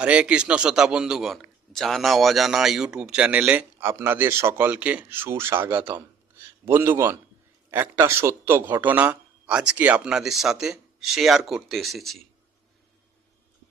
হরে কৃষ্ণ শ্রোতা বন্ধুগণ, জানা অজানা ইউটিউব চ্যানেলে আপনাদের সকলকে সুস্বাগতম। বন্ধুগণ, একটা সত্য ঘটনা আজকে আপনাদের সাথে শেয়ার করতে এসেছি।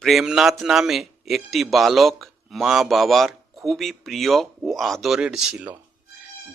প্রেমনাথ নামে একটি বালক মা বাবার খুবই প্রিয় ও আদরের ছিল।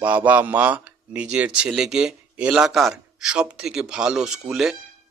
বাবা মা নিজের ছেলেকে এলাকার সব থেকে ভালো স্কুলে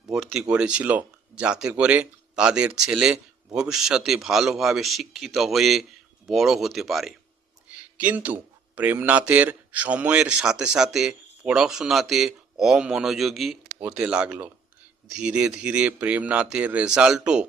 ভর্তি করেছিল, যাতে করে তাদের ছেলে ভবিষ্যতে ভালোভাবে শিক্ষিত হয়ে বড় হতে পারে। কিন্তু প্রেমনাথের সময়ের সাথে সাথে পড়াশোনাতে অমনোযোগী হতে লাগল। ধীরে ধীরে প্রেমনাথের রেজাল্টও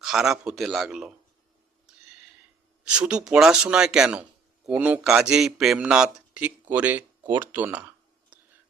খারাপ হতে লাগল। শুধু পড়াশোনায় কেন? কোনো কাজেই প্রেমনাথ ঠিক করে করতো না।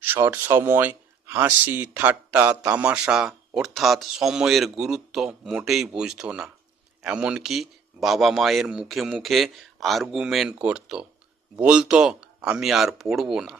সব সময় হাসি, ঠাট্টা, তামাশা, অর্থাৎ সময়ের গুরুত্ব মোটেই বুঝতো না। এমনকি বাবা মায়ের মুখে মুখে আর্গুমেন্ট করতো, বলতো, আমি আর পড়ব না।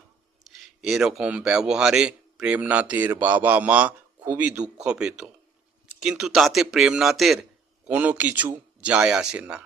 এরকম ব্যবহারে প্রেমনাথের বাবা মা খুবই দুঃখ পেত। কিন্তু তাতে প্রেমনাথের কোনো কিছু যায় আসে না।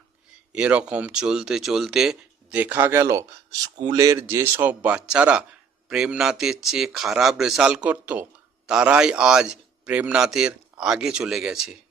এরকম চলতে চলতে দেখা গেল, স্কুলের যেসব বাচ্চারা প্রেমনাথের চেয়ে খারাপ রেজাল্ট করত, তারাই আজ প্রেমনাথের আগে চলে গেছে।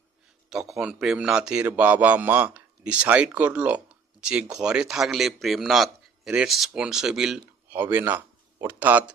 তখন প্রেমনাথের বাবা মা ডিসাইড করল যে ঘরে থাকলে প্রেমনাথ রেসপন্সিবল হবে না। অর্থাৎ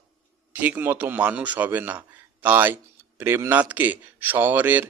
ঠিকমতো মানুষ হবে না। তাই প্রেমনাথকে শহরের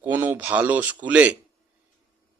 কোনো ভালো স্কুলে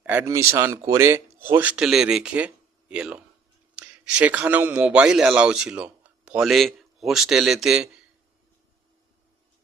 অ্যাডমিশান করে হোস্টেলে রেখে এলো। সেখানেও মোবাইল অ্যালাউ ছিল। ফলে হোস্টেলেতে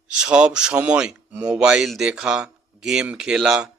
সব সময় মোবাইল দেখা গেম খেলা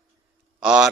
আর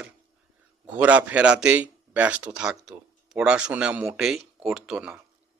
ঘোরাফেরাতেই ব্যস্ত থাকতো, পড়াশোনা মোটেই করতো না।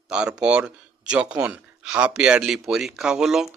তারপর যখন হাফ ইয়ারলি পরীক্ষা হলো,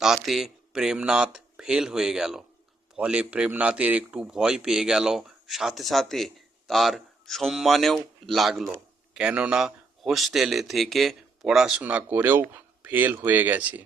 তাতে প্রেমনাথ ফেল হয়ে গেল। ফলে প্রেমনাথের একটু ভয় পেয়ে গেল, সাথে সাথে তার সম্মানেও লাগল। কেননা হোস্টেলে থেকে পড়াশোনা করেও ফেল হয়ে গেছে।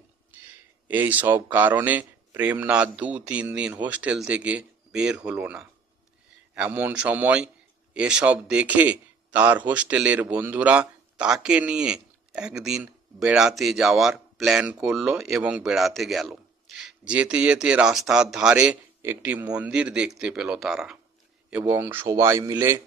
এই সব কারণে প্রেমনাথ দু তিন দিন হোস্টেল থেকে বের হলো না। এমন সময় এসব দেখে তার হোস্টেলের বন্ধুরা তাকে নিয়ে একদিন বেড়াতে যাওয়ার প্ল্যান করল এবং বেড়াতে গেল। যেতে যেতে রাস্তার ধারে একটি মন্দির দেখতে পেল তারা এবং সবাই মিলে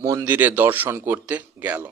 মন্দিরে দর্শন করতে গেল।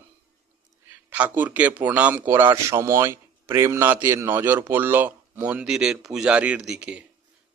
ঠাকুরকে প্রণাম করার সময় প্রেমনাথের নজর পড়ল মন্দিরের পূজারীর দিকে।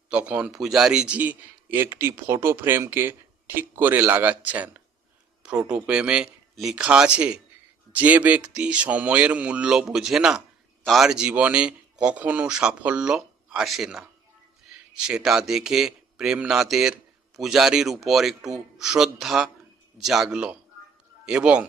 তখন পূজারীজি একটি ফটো ফ্রেমকে ঠিক করে লাগাচ্ছেন। ফটো ফ্রেমে লেখা আছে, যে ব্যক্তি সময়ের মূল্য বোঝে না, তার জীবনে কখনো সাফল্য আসে না। সেটা দেখে প্রেমনাথের পূজারীর উপর একটু শ্রদ্ধা জাগল এবং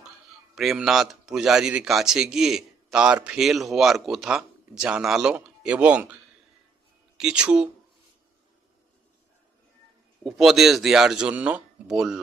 প্রেমনাথ পূজারীর কাছে গিয়ে তার ফেল হওয়ার কথা জানালো এবং কিছু উপদেশ দেওয়ার জন্য বলল,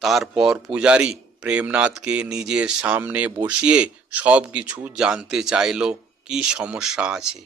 তারপর পূজারী প্রেমনাথকে নিজের সামনে বসিয়ে সব কিছু জানতে চাইল, কি সমস্যা আছে।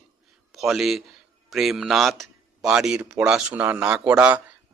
ফলে প্রেমনাথ বাড়ির পড়াশোনা না করা,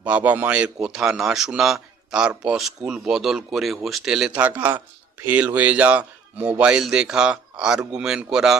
বাবা মায়ের কথা না শোনা, তারপর স্কুল বদল করে হোস্টেলে থাকা, ফেল হয়ে যা মোবাইল দেখা, আর্গুমেন্ট করা,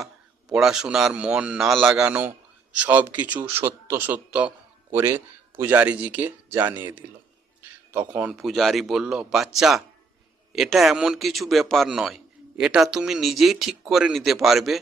পড়াশোনার মন না লাগানো সব কিছু সত্য সত্য করে পূজারীজিকে জানিয়ে দিল। তখন পূজারী বলল, বাচ্চা, এটা এমন কিছু ব্যাপার নয়। এটা তুমি নিজেই ঠিক করে নিতে পারবে।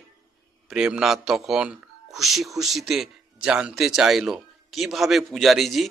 প্রেমনাথ তখন খুশি খুশিতে জানতে চাইল, কীভাবে পূজারীজি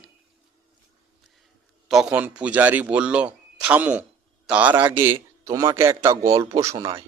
তখন পূজারী বলল, থামো, তার আগে তোমাকে একটা গল্প শোনাই।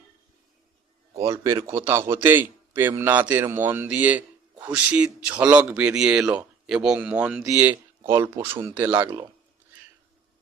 গল্পের কথা হতেই প্রেমনাথের মন দিয়ে খুশির ঝলক বেরিয়ে এলো। এবং মন দিয়ে গল্প শুনতে লাগল।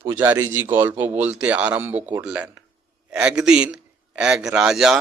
পূজারীজি গল্প বলতে আরম্ভ করলেন। একদিন এক রাজা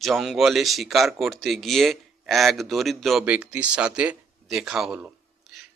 জঙ্গলে শিকার করতে গিয়ে এক দরিদ্র ব্যক্তির সাথে দেখা হলো।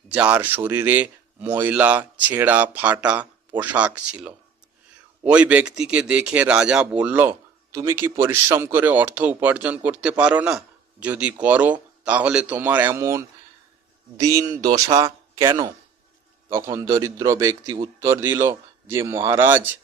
যার শরীরে ময়লা, ছেঁড়া, ফাটা পোশাক ছিল। ওই ব্যক্তিকে দেখে রাজা বলল, তুমি কি পরিশ্রম করে অর্থ উপার্জন করতে পারো না? যদি করো, তাহলে তোমার এমন দিন দশা কেন? তখন দরিদ্র ব্যক্তি উত্তর দিল যে, মহারাজ,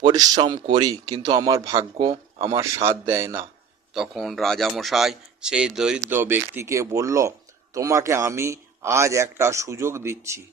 পরিশ্রম করি, কিন্তু আমার ভাগ্য আমার সাথ দেয় না। তখন রাজামশাই সেই দরিদ্র ব্যক্তিকে বলল, তোমাকে আমি আজ একটা সুযোগ দিচ্ছি।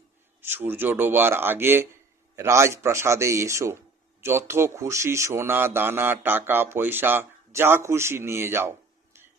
সূর্য ডোবার আগে রাজপ্রাসাদে এসো। যত খুশি সোনা, দানা, টাকা, পয়সা, যা খুশি নিয়ে যাও।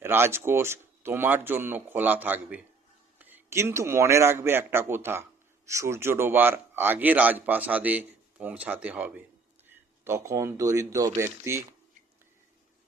রাজকোষ তোমার জন্য খোলা থাকবে। কিন্তু মনে রাখবে একটা কথা, সূর্য ডোবার আগে রাজপ্রাসাদে পৌঁছাতে হবে। তখন দরিদ্র ব্যক্তি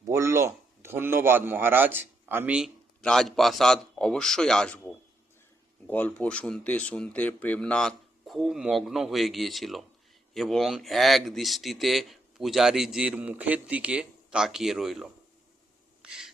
বলল, ধন্যবাদ মহারাজ, আমি রাজপ্রাসাদ অবশ্যই আসব। গল্প শুনতে শুনতে প্রেমনাথ খুব মগ্ন হয়ে গিয়েছিল এবং এক দৃষ্টিতে পূজারীজির মুখের দিকে তাকিয়ে রইল।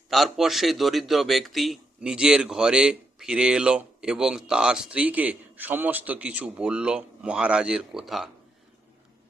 তারপর সেই দরিদ্র ব্যক্তি নিজের ঘরে ফিরে এলো এবং তার স্ত্রীকে সমস্ত কিছু বলল মহারাজের কথা।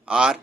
আর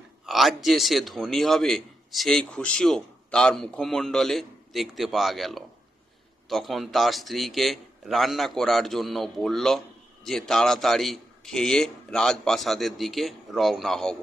আজ যে সে ধনী হবে, সেই খুশিও তার মুখমণ্ডলে দেখতে পাওয়া গেল। তখন তার স্ত্রীকে রান্না করার জন্য বলল যে, তাড়াতাড়ি খেয়ে রাজপ্রাসাদের দিকে রওনা হব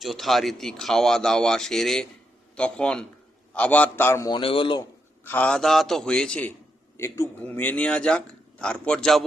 যথারীতি খাওয়া দাওয়া সেরে তখন আবার তার মনে হলো খাওয়া দাওয়া তো হয়েছে একটু ঘুমিয়ে নেওয়া যাক, তারপর যাব।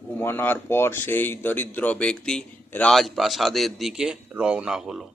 ঘুমানোর পর সেই দরিদ্র ব্যক্তি রাজপ্রাসাদের দিকে রওনা হলো।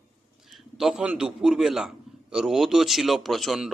তখন দুপুরবেলা রোদও ছিল প্রচণ্ড,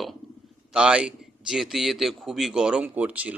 তাই যেতে যেতে খুবই গরম করছিল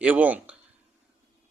এবং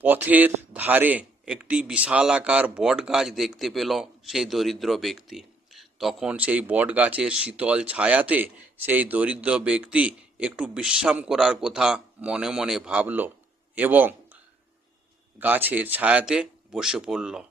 পথের ধারে একটি বিশালাকার বট গাছ দেখতে পেল সেই দরিদ্র ব্যক্তি। তখন সেই বট গাছের শীতল ছায়াতে সেই দরিদ্র ব্যক্তি একটু বিশ্রাম করার কথা মনে মনে ভাবল এবং গাছের ছায়াতে বসে পড়ল।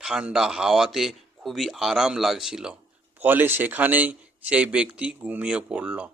ঠান্ডা হাওয়াতে খুবই আরাম লাগছিল, ফলে সেখানেই সেই ব্যক্তি ঘুমিয়ে পড়ল।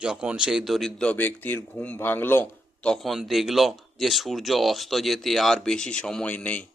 যখন সেই দরিদ্র ব্যক্তির ঘুম ভাঙল, তখন দেখল যে সূর্য অস্ত যেতে আর বেশি সময় নেই।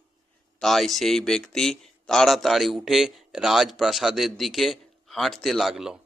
তাই সেই ব্যক্তি তাড়াতাড়ি উঠে রাজপ্রাসাদের দিকে হাঁটতে লাগল।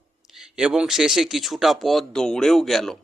এবং শেষে কিছুটা পথ দৌড়েও গেল।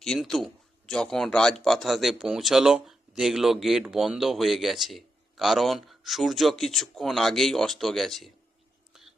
কিন্তু যখন রাজপ্রাসাদে পৌঁছালো, দেখল গেট বন্ধ হয়ে গেছে, কারণ সূর্য কিছুক্ষণ আগেই অস্ত গেছে।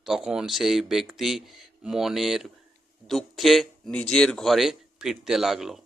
তখন সেই ব্যক্তি মনের দুঃখে নিজের ঘরে ফিরতে লাগল।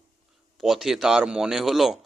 পথে তার মনে হলো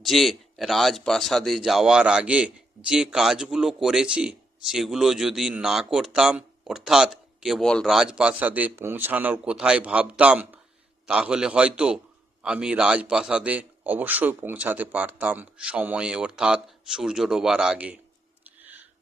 যে, রাজপ্রাসাদে যাওয়ার আগে যে কাজগুলো করেছি, সেগুলো যদি না করতাম, অর্থাৎ কেবল রাজপ্রাসাদে পৌঁছানোর কোথায় ভাবতাম, তাহলে হয়তো আমি রাজপ্রাসাদে অবশ্যই পৌঁছাতে পারতাম সময়ে, অর্থাৎ সূর্য ডোবার আগে।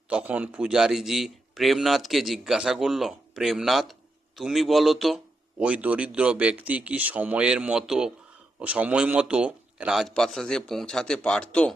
তখন পূজারীজি প্রেমনাথকে জিজ্ঞাসা করল, প্রেমনাথ, তুমি বলো তো, ওই দরিদ্র ব্যক্তি কি সময়ের মতো, সময় মতো রাজপ্রাসাদে পৌঁছাতে পারতো?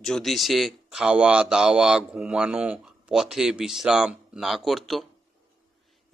যদি সে খাওয়া দাওয়া ঘুমানো পথে বিশ্রাম না করত?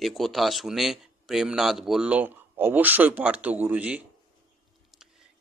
এ কথা শুনে প্রেমনাথ বলল, অবশ্যই পারত গুরুজি।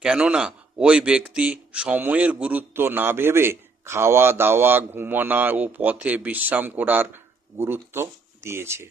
কেননা ওই ব্যক্তি সময়ের গুরুত্ব না ভেবে খাওয়া, দাওয়া, ঘুমানো ও পথে বিশ্রাম করার গুরুত্ব দিয়েছে।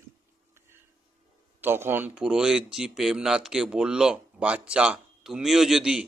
তখন পুরোহিতজি প্রেমনাথকে বলল, বাচ্চা, তুমিও যদি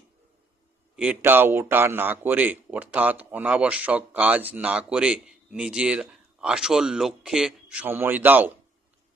এটা ওটা না করে, অর্থাৎ অনাবশ্যক কাজ না করে নিজের আসল লক্ষ্যে সময় দাও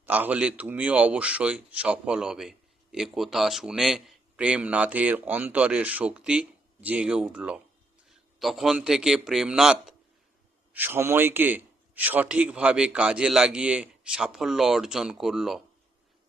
তাহলে তুমিও অবশ্যই সফল হবে। এ কথা শুনে প্রেমনাথের অন্তরের শক্তি জেগে উঠল। তখন থেকে প্রেমনাথ সময়কে সঠিকভাবে কাজে লাগিয়ে সাফল্য অর্জন করল।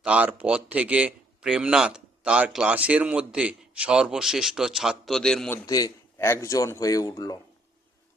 তারপর থেকে প্রেমনাথ তার ক্লাসের মধ্যে সর্বশ্রেষ্ঠ ছাত্রদের মধ্যে একজন হয়ে উঠল।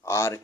আর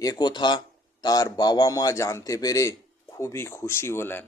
একথা তার বাবা মা জানতে পেরে খুবই খুশি হলেন।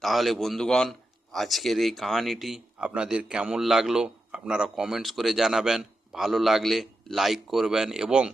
তাহলে বন্ধুগণ, আজকের এই কাহিনীটি আপনাদের কেমন লাগল? আপনারা কমেন্টস করে জানাবেন। ভালো লাগলে লাইক করবেন এবং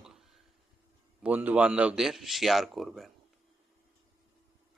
বন্ধুবান্ধবদের শেয়ার করবেন।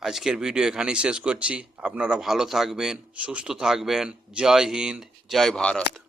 আজকের ভিডিও এখানেই শেষ করছি। আপনারা ভালো থাকবেন, সুস্থ থাকবেন। জয় হিন্দ, জয় ভারত।